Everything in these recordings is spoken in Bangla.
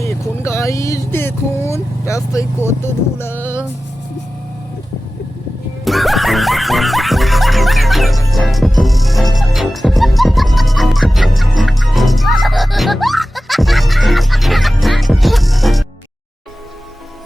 দেখুন গাইস দেখুন, রাস্তায় কত ধুলা।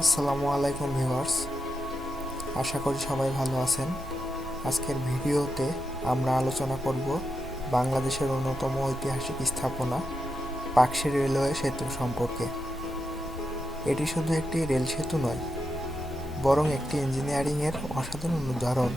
আসসালামু আলাইকুম ভিউয়ার্স আশা করি সবাই ভালো আছেন। আজকের ভিডিওতে আমরা আলোচনা করব বাংলাদেশের অন্যতম ঐতিহাসিক স্থাপনা পাকশি রেলওয়ে সেতু সম্পর্কে। এটি শুধু একটি রেল সেতু নয়, বরং একটি ইঞ্জিনিয়ারিংয়ের অসাধারণ উদাহরণ।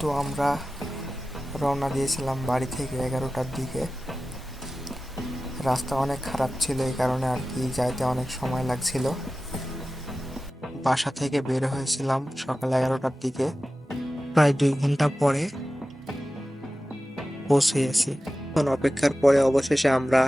তো আমরা রওনা দিয়েছিলাম বাড়ি থেকে এগারোটার দিকে। রাস্তা অনেক খারাপ ছিল এই কারণে আর কি যাইতে অনেক সময় লাগছিল। বাসা থেকে বের হয়েছিলাম সকাল এগারোটার দিকে। প্রায় দুই ঘণ্টা পরে পৌঁছে গেছি। অপেক্ষার পরে অবশেষে আমরা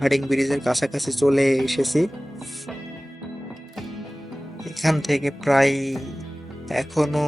হার্ডিং ব্রিজের কাছাকাছি চলে এসেছি। এখান থেকে প্রায় এখনও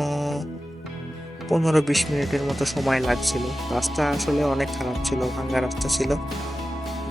পনেরো বিশ মিনিটের মতো সময় লাগছিল। রাস্তা আসলে অনেক খারাপ ছিল, ভাঙ্গা রাস্তা ছিল।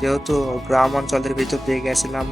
যেহেতু গ্রাম অঞ্চলের ভিতর দিয়ে গেছিলাম,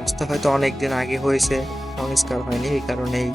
রাস্তা হয়তো অনেক দিন আগে হয়েছে, সংস্কার হয়নি এই কারণেই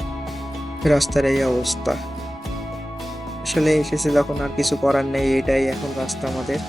রাস্তার এই অবস্থা। আসলে এসেছে যখন আর কিছু করার নেই, এটাই এখন রাস্তা আমাদের।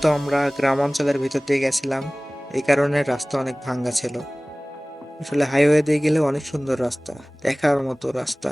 মূলত আমরা গ্রাম অঞ্চলের ভিতর দিয়ে গেছিলাম। এই কারণে রাস্তা অনেক ভাঙ্গা ছিল। আসলে হাইওয়ে দিয়ে গেলে অনেক সুন্দর রাস্তা, দেখার মতো রাস্তা।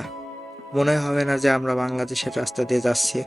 মনে হবে না যে আমরা বাংলাদেশের রাস্তা দিয়ে যাচ্ছি।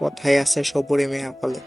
কথায় আছে সপরে মেয়া ফলে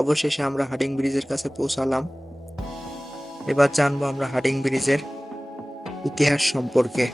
অবশেষে আমরা হাডিং ব্রিজের কাছে পৌঁছালাম। এবার জানব আমরা হাডিং ব্রিজের ইতিহাস সম্পর্কে।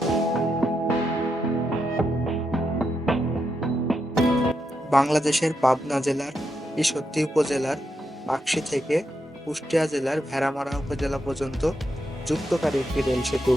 বাংলাদেশের পাবনা জেলার ঈশ্বরদী উপজেলার পাকশি থেকে কুষ্টিয়া জেলার ভেড়ামারা উপজেলা পর্যন্ত যুক্তকারী একটি রেল সেতু।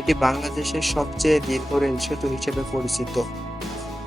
এটি বাংলাদেশের সবচেয়ে দীর্ঘ রেল সেতু হিসেবে পরিচিত।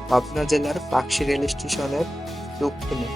পাবনা জেলার পাকশি রেল স্টেশনের দক্ষিণে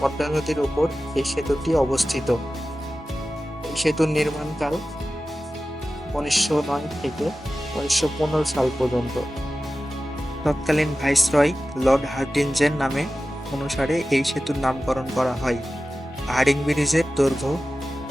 পদ্মা নদীর উপর এই সেতুটি অবস্থিত। এই সেতুর নির্মাণকাল উনিশশো নয় থেকে উনিশশো পনেরো সাল পর্যন্ত। তৎকালীন ভাইসরয় লর্ড হার্ডিঞ্জের নামে অনুসারে এই সেতুর নামকরণ করা হয়। হার্ডিং ব্রিজের দৈর্ঘ্য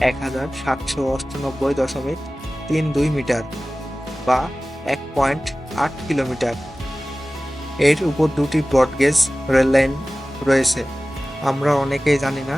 এক হাজার সাতশো অষ্টানব্বই দশমিক তিন দুই মিটার বা এক পয়েন্ট আট কিলোমিটার। এর উপর দুটি ব্রডগেজ রেল লাইন রয়েছে। আমরা অনেকেই জানি না,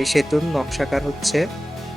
এই সেতুর নকশাকার হচ্ছে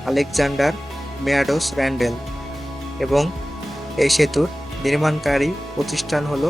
আলেকজান্ডার মেয়াডোস র্যান্ডেল এবং এই সেতুর নির্মাণকারী প্রতিষ্ঠান হলো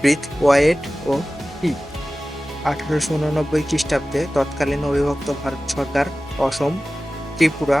ব্রিথ ওয়াইট ও পি আঠারোশো উননব্বই খ্রিস্টাব্দে তৎকালীন অবিভক্ত ভারত সরকার অসম, ত্রিপুরা,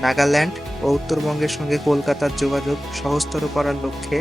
নাগাল্যান্ড ও উত্তরবঙ্গের সঙ্গে কলকাতার যোগাযোগ সহজতর করার লক্ষ্যে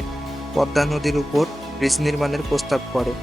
পদ্মা নদীর উপর ব্রিজ নির্মাণের প্রস্তাব করে।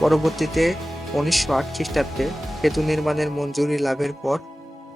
পরবর্তীতে উনিশশো আট খ্রিস্টাব্দে সেতু নির্মাণের মঞ্জুরি লাভের পর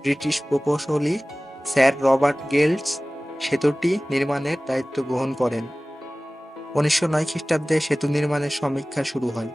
ব্রিটিশ প্রকৌশলী স্যার রবার্ট গেলস সেতুটি নির্মাণের দায়িত্ব গ্রহণ করেন। উনিশশো নয় খ্রিস্টাব্দে সেতু নির্মাণের সমীক্ষা শুরু হয়।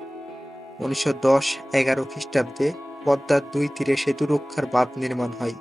উনিশশো দশ এগারো খ্রিস্টাব্দে পদ্মার দুই তীরে সেতু রক্ষার বাঁধ নির্মাণ হয়।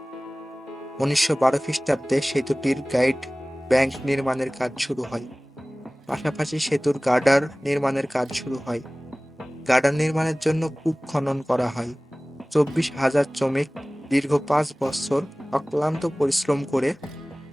উনিশশো বারো খ্রিস্টাব্দে সেতুটির গাইড ব্যাংক নির্মাণের কাজ শুরু হয়। পাশাপাশি সেতুর গার্ডার নির্মাণের কাজ শুরু হয়। গার্ডার নির্মাণের জন্য কূপ খনন করা হয়। চব্বিশ হাজার শ্রমিক দীর্ঘ পাঁচ বছর অক্লান্ত পরিশ্রম করে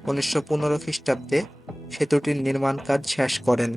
উনিশশো পনেরো খ্রিস্টাব্দে সেতুটির নির্মাণ কাজ শেষ করেন।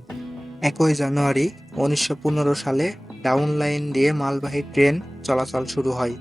একই জানুয়ারি উনিশশো পনেরো সালে ডাউন লাইন দিয়ে মালবাহী ট্রেন চলাচল শুরু হয়।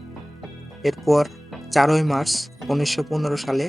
এরপর চারই মার্চ উনিশশো পনেরো সালে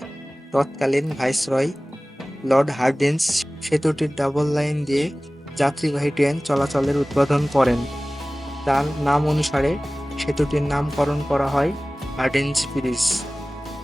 তৎকালীন ভাইসরয় লর্ড হার্ডিন্স সেতুটির ডাবল লাইন দিয়ে যাত্রীবাহী ট্রেন চলাচলের উদ্বোধন করেন। তার নাম অনুসারে সেতুটির নামকরণ করা হয় হার্ডিন্স ব্রিজ।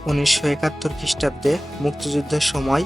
উনিশশো একাত্তর খ্রিস্টাব্দে মুক্তিযুদ্ধের সময়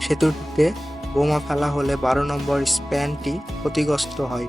সেতুটিতে বোমা ফেলা হলে বারো নম্বর স্প্যানটি ক্ষতিগ্রস্ত হয়।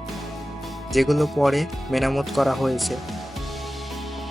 যেগুলো পরে মেরামত করা হয়েছে।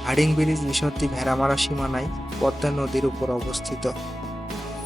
হাডিং ব্রিজ ঈশ্বরদী ভেড়ামারা সীমানায় পদ্মা নদীর উপর অবস্থিত।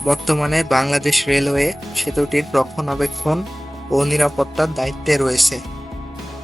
বর্তমানে বাংলাদেশ রেলওয়ে সেতুটির রক্ষণাবেক্ষণ ও নিরাপত্তার দায়িত্বে রয়েছে।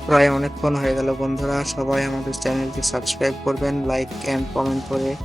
প্রায় অনেকক্ষণ হয়ে গেল বন্ধুরা, সবাই আমাদের চ্যানেলটি সাবস্ক্রাইব করবেন, লাইক অ্যান্ড কমেন্ট করে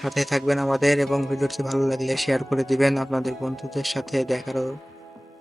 সাথে থাকবেন আমাদের এবং ভিডিওটি ভালো লাগলে শেয়ার করে দিবেন। আপনাদের বন্ধুদের সাথে দেখারও,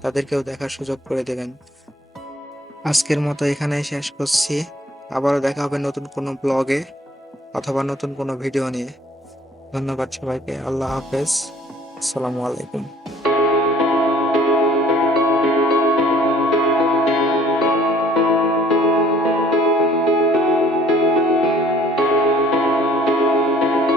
তাদেরকেও দেখার সুযোগ করে দেবেন। আজকের মতো এখানেই শেষ করছি। আবারও দেখা হবে নতুন কোনো ব্লগে অথবা নতুন কোনো ভিডিও নিয়ে। ধন্যবাদ সবাইকে, আল্লাহ হাফেজ। আসসালামু আলাইকুম।